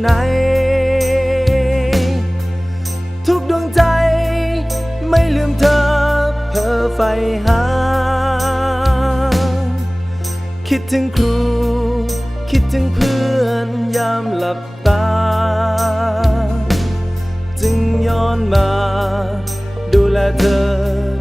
ไหน ทุกดวงใจไม่ลืมเธอ เพ้อไฟหา คิดถึงครู คิดถึงเพื่อนยามหลับตา จึงย้อนมา ดูแลเธอ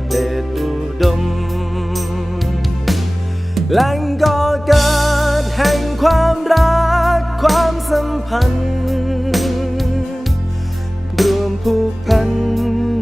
เด็ดอุดมแลงก่อ พัน รวมผูกพัน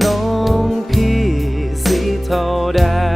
น้องพี่สีเทาแดง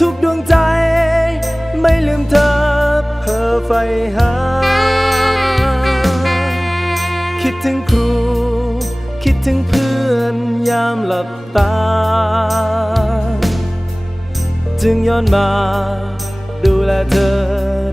ทุกดวงใจ ไม่ลืมเธอเพ้อไฟหา คิดถึงครู คิดถึงเพื่อนยามหลับตา จึงย้อนมา ดูแลเธอ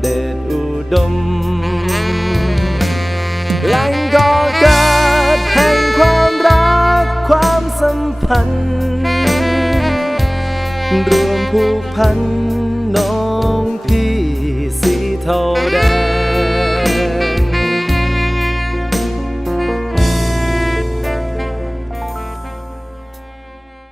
เดชอุดมแหล่งก่อเกิดแห่งความรักความสัมพันธ์ รวมผูกพัน